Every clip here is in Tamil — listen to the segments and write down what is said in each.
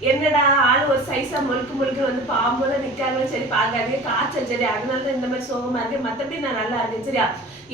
என்னடா ஆள் ஒரு சைஸா முழுக்க முழுக்க வந்து பாம்போல நிக்காங்க. சரி பார்க்காதீங்க. காய்ச்சல் சரி அதனால தான் இந்த மாதிரி சோகமா இருக்கு மத்தபடி நான் நல்லா இருக்கேன். சரியா?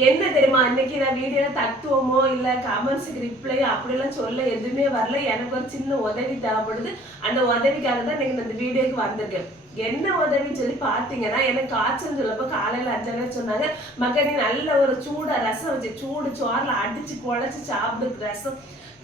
என்ன தெரியுமா? அன்னைக்கு நான் வீடியோல தத்துவமோ இல்ல கமெண்ட்ஸுக்கு ரிப்ளை அப்படிலாம் சொல்ல எதுவுமே வரல. எனக்கு ஒரு சின்ன உதவி தேவைப்படுது. அந்த உதவிக்காக தான் இன்னைக்கு இந்த வீடியோக்கு வந்திருக்கேன். என்ன உதவின்னு சொல்லி பார்த்தீங்கன்னா எனக்கு காய்ச்சல் சொல்லப்போ காலையில அஞ்சாலே சொன்னாங்க மக்கள் நல்ல ஒரு சூடா ரசம் வச்சு சூடு சோறில் அடிச்சு குழச்சு சாப்பிடு ரசம்.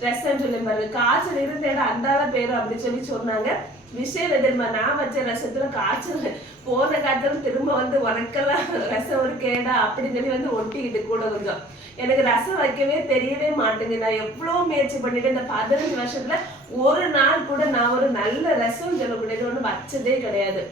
ரசம்னு சொல்லி பாருங்க காய்ச்சல் இருந்த இடம் அந்தால பேரும் அப்படின்னு சொல்லி சொன்னாங்க. விஷயம் என்ன தெரியுமா நான் வச்ச ரசத்துல காய்ச்சல் போன காய்ச்சல் திரும்ப வந்து உனக்கெல்லாம் ரசம் ஒரு கேடா அப்படின்னு சொல்லி வந்து ஒட்டிக்கிட்டு கூட கொஞ்சம். எனக்கு ரசம் வைக்கவே தெரியவே மாட்டேங்குது. நான் எவ்வளவு முயற்சி பண்ணிட்டு இந்த பதினஞ்சு வருஷத்துல ஒரு நாள் கூட நான் ஒரு நல்ல ரசம் சொல்லக்கூடியது ஒண்ணு வச்சதே கிடையாது.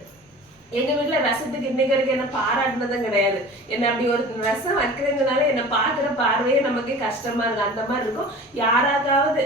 எங்க வீட்டுல ரசத்துக்கு இன்னைக்கு வரைக்கும் என்ன பாராட்டினதும் கிடையாது. என்ன அப்படி ஒரு ரசம் வைக்கிறதுனால என்ன பாக்குற பார்வையே நமக்கே கஷ்டமா இருக்கு. அந்த மாதிரி இருக்கும். யாராவது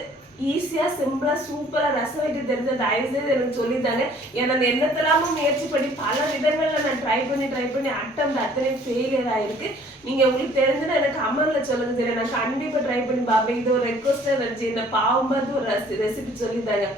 ஈஸியா சிம்பிளா சூப்பரா ரசம் வைக்க தெரிஞ்ச தயவு செய்து எனக்கு சொல்லித்தாங்க. ஏன்னா அந்த எண்ணத்தெல்லாமும் முயற்சி பண்ணி பல விதங்கள்ல நான் ட்ரை பண்ணி ட்ரை பண்ணி அட்டம் அத்தனை ஃபெயிலியர் ஆயிருக்கு நீங்க உங்களுக்கு தெரிஞ்சுன்னா எனக்கு அமர்ல சொல்லுங்க. சரி நான் கண்டிப்பா ட்ரை பண்ணி பார்ப்பேன். இது ஒரு ரெக்வஸ்டா வச்சு இந்த பாவம் பார்த்து ஒரு ரெசிபி சொல்லித்தாங்க.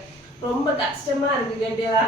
ரொம்ப கஷ்டமா இருக்கு கேட்டியா?